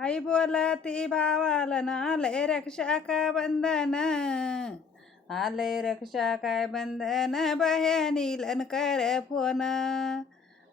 आई बोलती भावाला ना आलंय रक्षा काय बंधन? आलय रक्षा काय बंधन? बहिणीलन कर फोन.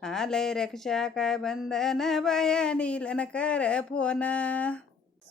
आलंय रक्षा काय बंधन? बहिणीलन कर फोन.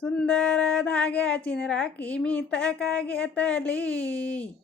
सुंदर धाग्याची राखी मी तर काय घेतली?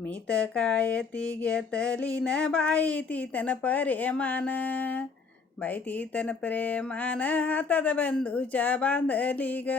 मी तर काय ती घेतली न बाई ती तन प्रेमान? बाई ती तन प्रेमान हातात बंधूच्या बांधली ग.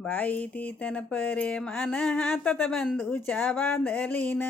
बाई ती तन प्रेमान हातात बंधूच्या बांधली न.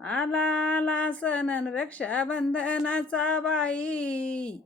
आला आला सण रक्षाबंधनाचा बाई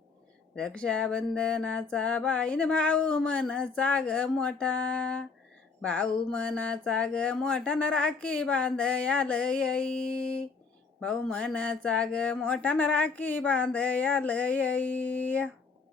रक्षाबंधनाचा बाईन भाऊ मनचा ग मोठा भाऊ मनाचा ग मोठा न राखी बांध याल येई भाऊ मनाचा ग मोठा न राखी बांध याल येई.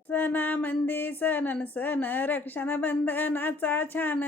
सणा मंदी सणन सण रक्षण बंधनाचा छान.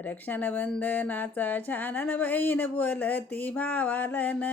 रक्षण बंधनाचा छानन बहीण बोलती भावालन.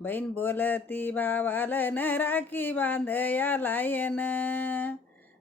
बहीण बोलती भावालन राखी बांधया लायन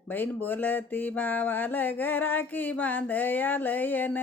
बहीण बोलती भावाल ग राखी बांधया लयन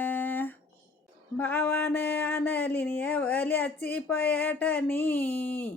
भावानं आणली येवल्याची पैठणी.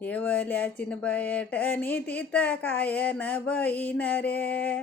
येवल्याची न पैठणी तिथं काय न बहीण रे.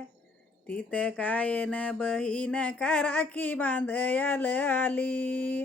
तिथं काय न बहीण का राखी बांधयाल आली.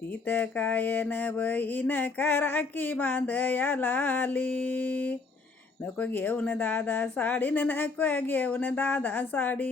तिथं काय न बहीण का राखी बांधयाला आली. नको घेऊन दादा साडी नको घेऊन दादा साडी.